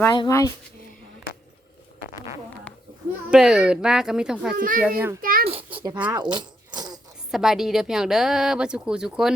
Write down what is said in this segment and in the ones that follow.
ไว้ไว้เปิดมาก็มีท้องฟ้าสีเขียวเพียงอย่าพาโอ้ยสบายดีเด้อเพี่น้องเด้อบ่สุขูสุคน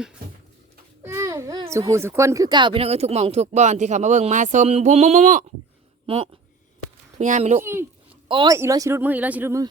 สุขูสุคนคือเก่าพี่น้องเอ้ทุกหม่องทุกบอนที่เขามาเบิ่งมาชมโมโมโมโมโมทุกอย่างมีลูกโอ้ยอีร้อยชิลุดมืออีร้อยชิลุดมือ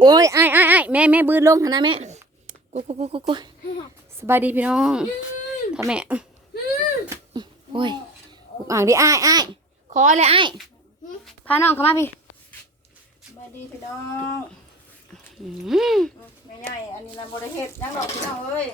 โอ้ยไอ้ไอ้ไอ้แม่แม่บืนลงเถอะนะแม่กูกูกูกูกูสบายดีพี่น้องถ้าแม่โอ้ยลูกอ่างดิไอ้ไอ้ ขอเลยไอ้ายพาน้องเข้ามาพี่มาดีพี่น้องอืมแม่ใหญ่อันนี้เราบริเฮ็ดยังดอกพี่น้องเอ้ย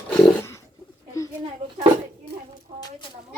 เฮ็ดกินให้ลูกชายเฮ็ดกินให้ลูกคอยแต่ละมื้อ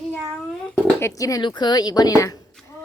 นี่ยังเฮ็ดกินให้ลูกเคยอีกบ่นี่นะโอ้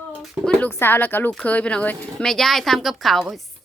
อุ้ยลูกสาวแล้วก็ลูกเคยพี่น้องเอ้ยแม่ยายทำกับข้าว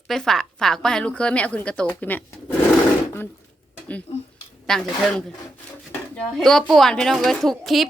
ไปฝากฝากไปให้ลูกเคยแม่เอาขึ้นกระโตกพี่แม่มันอืมตั้งใจเทิงพี่เดี๋ยวเฮ็ดตัวป่วนพี่น้องเอ้ยทุกคลิป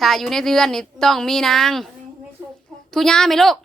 ถ้าอยู่ในเรือนนี่ต้องมีนางอันนี้ไม่ถูกทุกทุญาไหมลูก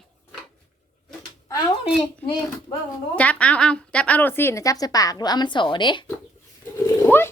เอานี่นี่เบิ่งดูจับเอาเอาจับเอาโรดซีนจับใส่ปากดูเอามันโสเด้อุ้ย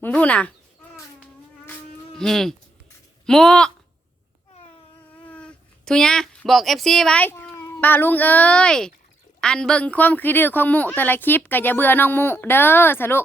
มึงดูนะหืมโมทุญาบอกเอฟซีไว้ป้าลุงเอ้ยอันเบิ่งความคือดื้อของหมูแต่ละคลิปก็จะเบื่อน้องหมูเด้อสรุป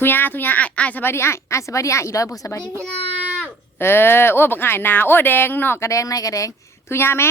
ทุญาทุญาอ้ายอ้ายสบายดีอ้ายอ้ายสบายดีอ้ายอีร้อยบ่สบายดีพี่น้องเออโอ้บักอ่ายหนาโอ้แดงนอกกระแดงในกระแดงทุญาแม่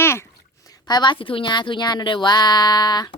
ไพ่ว่าสิทุญาทุญานั่นเลยว่า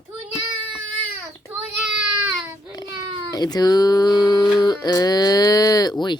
ทุญาทุญาทุญาเออทุเอออุ้ย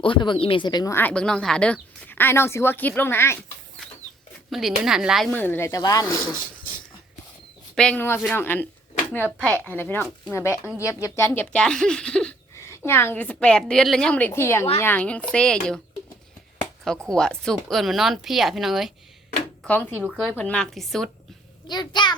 โอ้ยไปเบิ่งอีเมลใส่แบงค์น้องอ้ายเบิ่งน้องถาเด้ออ้ายน้องสิหัวคิดลงนะอ้ายมันดินอยู่หันหลายมือเลยแต่บ้านนี่กูแป้งนัวพี่น้องอัน เนื้อแพะอะไรพี่น้องเนื้อแบะเย็บเย็บจานเย็บจานย่างอยู่สิบแปดเดือนแล้วยังไม่ได้เที่ยงย่างยังเซ่อยู่ เขาขวสุบเอิญมานอนเพียพี่น้องเอ้ยของที่ลูกเคยเพิ่นมากที่สุดจะจับ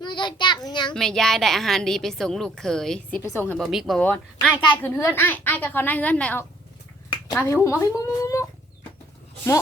หนูจะจับยังแม่ยายได้อาหารดีไปส่งลูกเขยสิไปส่งให้บอบิ๊กบอวอนอ้ายกายขึ้นเฮือนอ้ายอ้ายกับเขาหน้าเฮือนไรออกมาพี่หูมาพี่มุมุมุมุมุ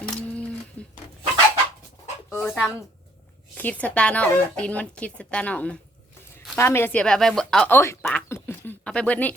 อืมเออทำ คิดสตาร์นองนะตีนมันคิดสตาร์นองนะป้าไม่จะเสียไปเอาไปเบิดเอาโอ้ยปากเอาไปเบิดนี่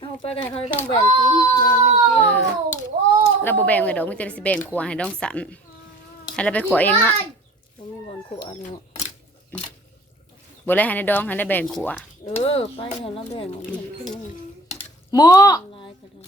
เอาไปได้เขาต้องแบ่งกินแบ่งแบ่งกินเออโอ้แล้วบ่แบ่งเลยดอกมีแต่สิแบ่งขวให้ดองสันให้เราไปขวเองเนาะบ่มีบอลขวดเนาะบ่ได้ให้ในดองให้ได้แบ่งขวเออไปให้เราแบ่งเอากินกินโมลายก็ได้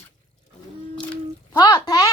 พ่อแท้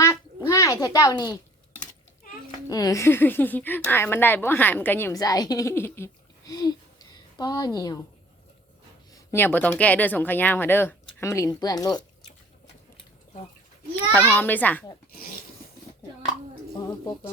มักหายแท้เจ้านี่ อืมหายมันได้บ่หายมันก็ยิ้มใส่ป้อเหนียวเหนียวบ่ต้องแก้เด้อส่งขยาวมาเด้อให้มันลิ้นเปื้อนโลดผักหอมเลยจ้ะเอาปกกั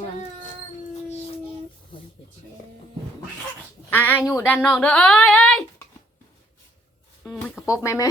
อ่าอยู่ด้านนอกเด้อเอ้ยเอ้ยอืมมันกระปบแม่แม่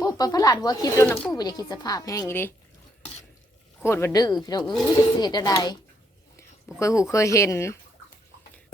ปุ๊บปะพลาดหัวคิดแล้วนะปุ๊บอย่าคิดสภาพแห้งอีดิ โคตรว่าดื้อพี่น้องเอ้ยจะเห็ดอะไรบ่เคยหูเคยเห็น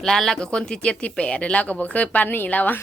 ร้านเรากับคนที่เจ็ดที่แปดเดี๋ยวเราก็บ่เคยปั้นนี่แล้วอะ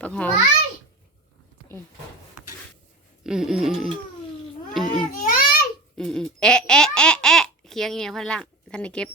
ปักหอมอืมอืมอืมอืมอืมอืมอืมอืมเอะเอะเอะเอะเคียงเงี้ยพันล่างท่านได้เก็บ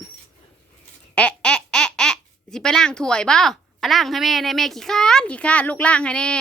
เอะเอะเอะเอะสิไปล้างถ้วยบ่เอาล้างให้แม่ในแม่ขี้ข้านขี้ข้านลูกล้างให้แน่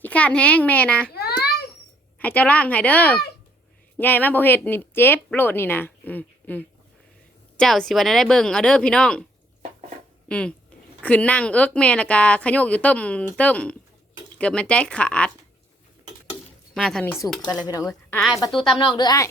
ขี้ข้านแห้งแม่นะ ให้เจ้าล้างให้เด้อใหญ่มาบ่เฮ็ดนี่เจ็บโลดนี่นะอืมอืมเจ้าสิวันได้เบิ่งเอาเด้อพี่น้อง อืมขึ้นนั่งเอิกแม่แล้วก็ขยกอยู่เติมเติมเกือบมันใจขาด มาทางนี้สุกกันเลยพี่น้องเอ้ยอ้ายประตูตามน้องเด้ออ้าย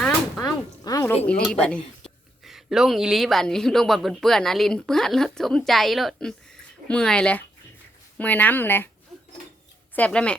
อ้าวอ้าวอ้าวลงอีลีบัดนี้ลงอีลีบัดนี้ลงบอลเปื้อนๆนะลินเปื้อนแล้วสมใจแล้วเมื่อยเลย เมื่อยน้ำเลยแสบเลยแม่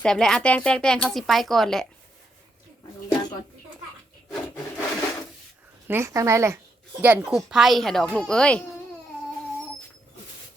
แสบเลยอะแตงแตงแตงเขาสิไปก่อนแหละเอาถุงยางก่อนเนี่ยทางไหนเลยยันคุบไพ่ค่ะดอกลูกเอ้ย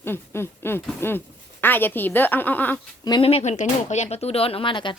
อืมอืมอืมอืมอะอย่าถีบเด้อเอาเอาเอาเอาไม่ไม่ไม่เพิ่นกันอยู่เขายันประตูโดนออกมาแล้วกัน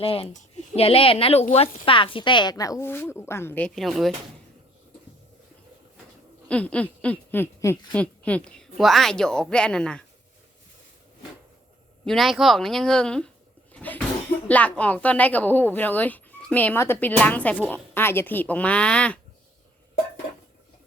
แล่นอย่าแล่นนะลูกหัวปากสิแตกนะอู้ยอุอังเด้พี่น้องเอ้ย อืมอืมอืมอืมอืมอืมอืมว่าอ้ายหยอกได้อันนั้นน่ะ อยู่ในคอกนั้นยังเฮิงหลักออกตอนได้กับหูพี่น้องเอ้ยแม่มาแต่ปินลังใส่ผู้อ้ายอย่าถีบออกมา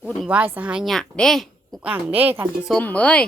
วุ่นวายสหายะเด้อุกอ่างเด้ท่านผู้ชมเอ้ย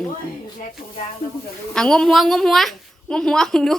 อืมอืมแค่ถุงยางแล้วมันก็ลืมอะงมหัวงมหัวงมหัวมึงดู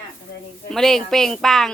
ยากอะไรนี่มะเร็งเป่งปาง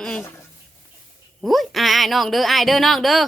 อุ้ยอายอายน้องเด้ออายเด้อน้องเด้อ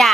จะ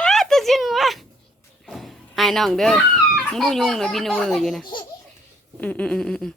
อ้าตัวจริงวะอายน้องเด้อมึงดูยุ่งหน่อยบินเอามืออยู่นะอืมอืมอืมอืมอืม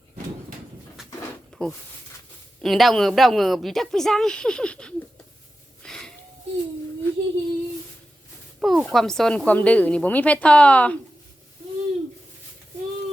ผู้เดาเงือบเดาเงือบอยู่จักพี่สัง ปู้ความซนความดื้อนี่บ่มีไผทอ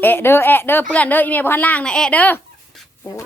แอะเด้อแอะเด้อเปื้อนเด้ออีเมลบ่ทันล่างนะแอะเด้อ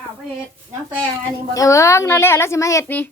ข้าวไปเฮ็ดน้ำแตงอันนี้บ่เดี๋ยวเอิงแล้วแล้วแล้วสิมาเฮ็ดนี่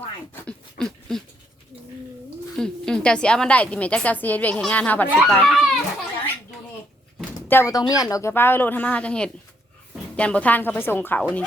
หวานอืมอืมเจ้าสิเอามันได้ติแม่จักเจ้าสิเฮ็ดเวียกเฮ็ดงานเฮาบัดสิไปดูนี่เจ้าบ่ต้องเมียนดอกแกป้าไว้โลดทำมาหาจังเฮ็ดยันบ่ทันเขาไปส่งเขานี่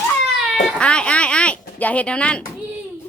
อ้ายอ้ายอ้ายอย่าเฮ็ดแนวนั้น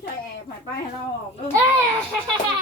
ใช่ผัดไปให้เราออกดู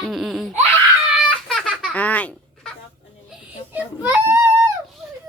อืมอืม อืมอ้าย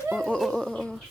โอ้ยโอ้ยโอ้ย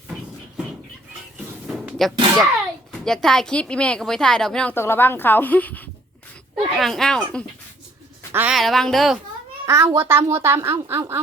อยากอยากอยากถ่ายคลิปอีแม่ก็บ่ถ่ายดอกพี่น้องต้องระวังเขาอ้างเอ้าอ้ายระวังเด้ออ้าวหัวตามหัวตามเอ้าเอ้าเอ้า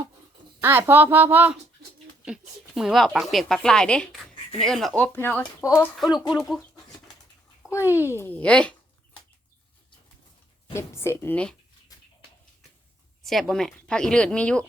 อ้ายพอพอพอมือว่าปากเปียกปากลายเด้อันนี้เอิ้นว่าอบพี่น้องเอ้ยโอ้โอ้ลูกกูลูกกูกุ้ยเอ้ยเจ็บเส้นนี่ แซ่บบ่แม่ผักอีเลือดมีอยู่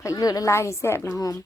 ผักอีเลือดละลายนี่แซ่บละหอม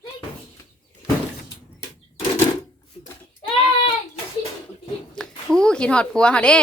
อู้กินหอดผัวเขาเด้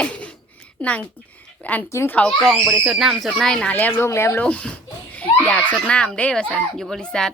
นั่งอันกินเขากองบริสุทธิ์น้ำสดในหนาแลมลงแลมลงอยากสดน้ำเด้ว่าสันอยู่บริษัท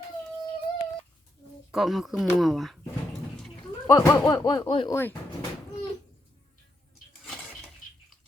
กองเขาคือมัววะโอ้ยโอ้ยโอ้ยโอ้ยโอ้ยโอ้ย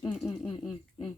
อืมอืมอืมอืมอืม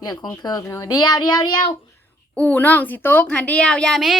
เรื่องของเธอพี่น้องเดียวเดียวเดียวอู่น้องสิโต๊กหันเดียวยาแม่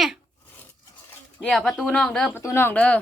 เดียวประตูน้องเด้อประตูน้องเด้อ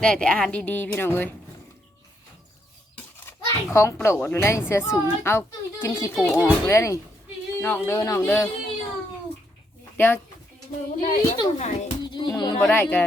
ได้แต่อาหารดีๆพี่น้องเอ้ยของโปรดอยู่แล้วนี่เสื้อสูงเอากินขี้ผูออกดูแล้วนี่น้องเด้อน้องเด้อเดี๋ยวตรงไหนมือมันบ่ได้ก็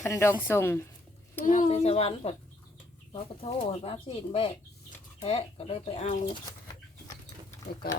คันดองส่งมาไปสวรรค์ก่อนเขาก็โทษว่าสินแบกแพะก็เลยไปเอา แต่ก็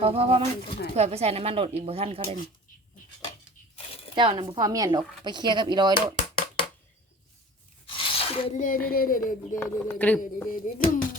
พอพอพอมาเผื่อไปใส่น้ำมันโดดอีกบ่ทันเขาเลยนี่เจ้าน่ะบ่พอเมียนดอกไปเคลียร์กับอีร้อยโดด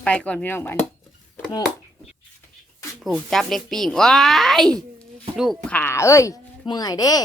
ไปก่อนพี่น้องบ้านหมูผู้จับเล็กปิ้งว้ายลูกขาเอ้ยเมื่อยเด้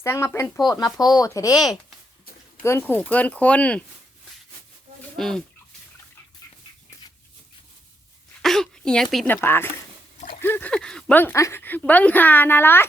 แซงมาเป็นโพดมาโพเถอะเด้เกินขู่เกินคน อืมเอ้าอีหยังติดหน้าปาก เบิ้งอะเบิ้งหน้านะร้อย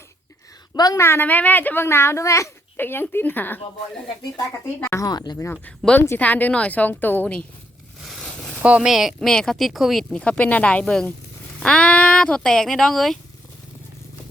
เบิ้งหน้านะแม่แม่จะเบิ้งหนาวดูแม่จะยังติดหนาบ่บ่อยากตีตากระติดนะหอดเลยพี่น้อง เบิ้งสิทานเด็กหน่อยซองโตนี่พ่อแม่แม่เขาติดโควิดนี่เขาเป็นนาไดเบิ้งอ้าโถแตกนี่ดองเอ้ย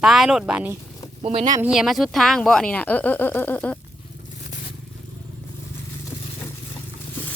ตายโลดบานนี้บุเมนน้ำเฮียมาชุดทางบ่นี่นะเออเออเออเออเออเออ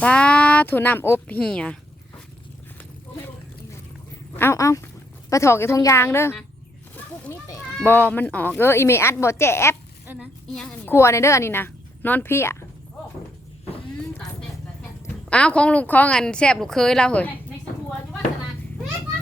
ตาโถน้ำอบเฮีย เอาเอาไปถอกไอ้ทงยางเด้อพวกนี้เตะบอมันออกเอออีเมอัดบอแจ๊บเออนะอีหยังอันนี้ครัวในเด้ออันนี้นะนอนเพียอืมตาแตะตาแตะอ้าวของลูกของอันแซบลูกเคยแล้วเหยในสกัวอยู่ว่าสนะ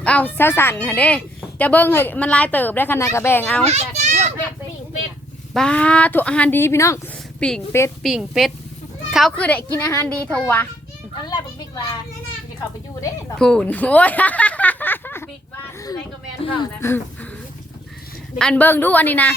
อ้าวเช้าสั่นค่ะเด้จะเบิ้งเฮ้ยมันลายเติบได้ขนาดกระแบงเอาจากพวกเป็ดปิ้งเป็ดบ้าถูกอาหารดีพี่น้องปิ่งเป็ดปิ่งเป็ดเขาคือได้กินอาหารดีเทวะอันแรกบอกบิ๊กว่าจะเข้าไปอยู่เด้เนาะผูนโอ้ยบิ๊กว่า คือไหนก็แม่นเขานะอันเบิ้งดูอันนี้นะ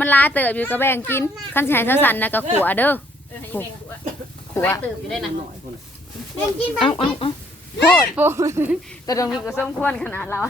มันลายเติบอยู่กระแบงกินขั้นใช้เช้าสั่นนะกับขัวเด้อเออให้แม่งกูขัวอะตื่นอยู่ได้หนังหน่อยเอาเอาเอาโพดโพดแต่ตรงนี้ก็สมควรขนาดเรา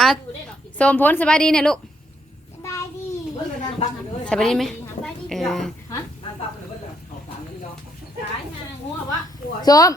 อะสมพลสบายดีเนี่ยลูก บายดีสบายดีไหมบายดีเออ ขายงานงัววะ สม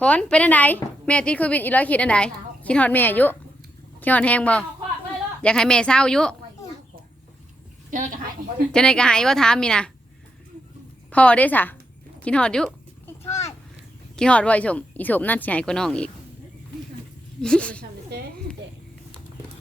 พลเป็นอันไหนแม่ติดโควิดอีร้อยขีดอันไหนคิดฮอดแม่อยู่คิดฮอดแห้งบ่อยาะอยากให้แม่เศร้าอยู่จอกันหายจะในกระหายว่าถามมีนะพ่อได้สะคิดฮอดอยู่คิดฮอดบ่อีสมอีสมนั่นสิใหญ่กว่าน้องอีก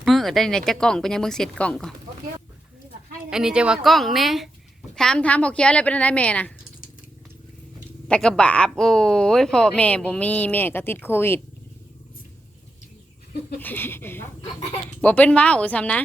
เมือได้ในจะกล่องเป็นยังเบิ่งเสร็จกล่องก่อนอันนี้จะว่ากล่องแน่ถามถามพอเคี้ยวอะไรเป็นอะไรแม่น่ะ แต่กระบาบโอ้ยพ่อแม่บ่มีแม่ก็ติดโควิดบ่เป็นว้าวซ้ำนะ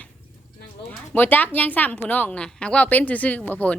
นั่งลงบ่จักยังซ้ำผู้น้องนะหากว่าเป็นซื่อๆบ่พล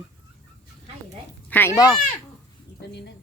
ให้ได้หายบ่ตัวนี้นึง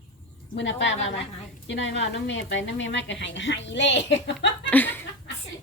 มื้อน่ะป้ามาว่าจิน้อยว่าน้องเมย์ไปน้องเมย์มาก็ให้ให้เลย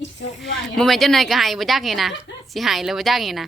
อีสุกว่าไงบ่แม่นจังได๋ก็หายบ่จักนี่นะสิหายเลยบ่จักนี่นะ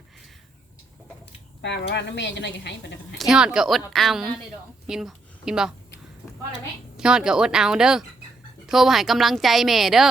ป้าว่าน้องเมย์จิน้อยก็ให้ไปได้ให้ขี้ฮอดก็อดเอากินบ่กินบ่ พ่ออะไรไหมขี้ฮอดก็อดเอาเด้อ โทรมาให้กำลังใจแม่เด้อ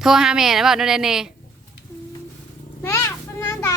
โทรหาแม่นะบ่ได้แน่แม่เป็นอะไร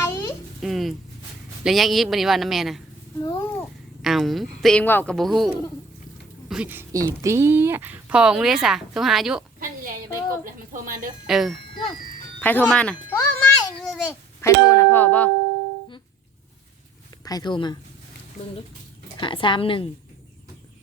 อืมแล้วยังอีกบัดนี้ว่านะแม่น่ะหนูเอ้าตัวเองเว้าก็บ่ฮู้อีเตี้ยพ่อมึงเด้ซะโทรหาอยู่ท่านอีแลอย่าไปกบเลยมันโทรมาเด้อเออไผโทรมาน่ะพ่อไม่เลยไผโทรนะพ่อบ่ไผโทรมาเบิ่งดู หาสามหนึ่ง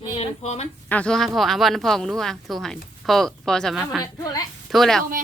แม่นพอมันเอาโทรหาพ่อเอาบอกน้ำพ่อมึงดูเอาโทรหาพ่อพ่อสามารถฟังโทรแล้วโทรแล้ว โทรแม่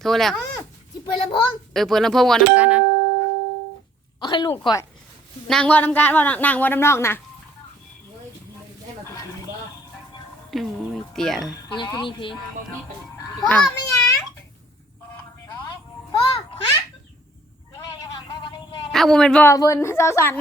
โทรแล้วจิเปิดลำโพงเออเปิดลำโพงวันน้ำกันนะโอ้ยลูกข่อย นางว่าน้ำกันว่านางว่าน้ำนอกนะอืมเตี๋ยเอ้ยยังคือมีเพลงบอกพี่เป็นพ่อไม่ยังพ่อฮะอ้าวบุเป็นบ่เบิ่นเจ้าสัน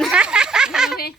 เพลง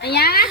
อันยัง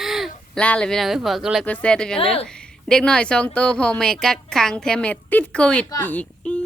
ลาเลยพี่น้องเอ้ยพ่อก็เลยก็เซตไปเอเด้ออเด็กน้อยสองตัวพ่อแม่กักขังแถมแม่ติดโควิดอีกอี